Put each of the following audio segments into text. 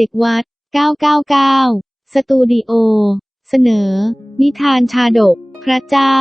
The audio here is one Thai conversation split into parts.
เด็กวัด 999 สตูดิโอ เสนอ นิทานชาดก พระเจ้า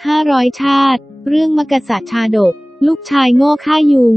500 ชาติ เรื่องมกษัตริย์ชาดก ลูกชายโง่ฆ่ายุง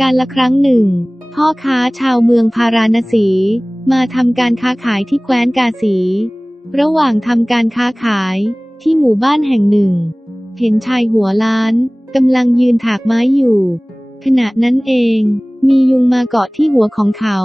การละครั้งหนึ่ง พ่อค้าชาวเมืองพาราณสี มาทำการค้าขายที่แคว้นกาสี ระหว่างทำการค้าขายที่หมู่บ้านแห่งหนึ่ง เห็นชายหัวล้านกำลังยืนถากไม้อยู่ ขณะนั้นเอง มียุงมาเกาะที่หัวของเขา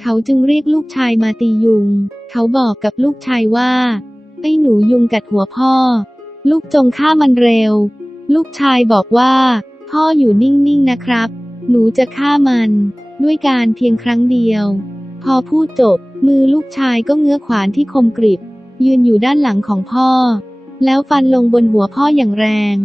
เขาจึงเรียกลูกชายมาตียุง เขาบอกกับลูกชายว่า ไอ้หนูยุงกัดหัวพ่อ ลูกจงฆ่ามันเร็ว ลูกชายบอกว่า พ่ออยู่นิ่งๆนะครับ หนูจะฆ่ามัน ด้วยการเพียงครั้งเดียว พอพูดจบ มือลูกชายก็เงื้อขวานที่คมกริบ ยืนอยู่ด้านหลังของพ่อ แล้วฟันลงบนหัวพ่ออย่างแรง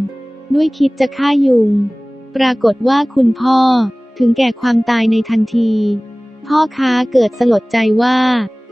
ด้วยคิดจะฆ่ายุง ปรากฏว่าคุณพ่อถึงแก่ความตายในทันที พ่อค้าเกิดสลดใจว่า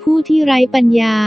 ผู้ที่ไร้ปัญญา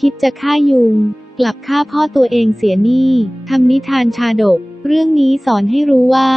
คิดจะฆ่ายุง กลับฆ่าพ่อตัวเองเสียนี่ทำนิทานชาดก เรื่องนี้สอนให้รู้ว่า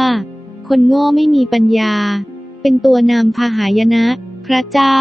คนโง่ไม่มีปัญญา เป็นตัวนำพาหายนะ พระเจ้า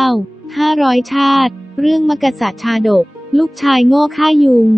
ห้าร้อยชาติ เรื่องมกษัตริย์ชาดก ลูกชายโง่ฆ่ายุง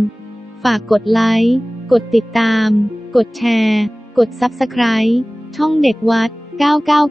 ฝากกดไลค์ กดติดตาม กดแชร์ กด Subscribe ช่องเด็กวัด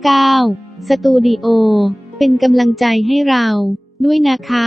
999 สตูดิโอ เป็นกำลังใจให้เราด้วยนะคะ